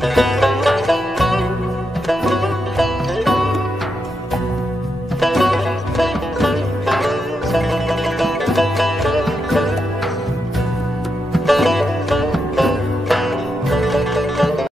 Música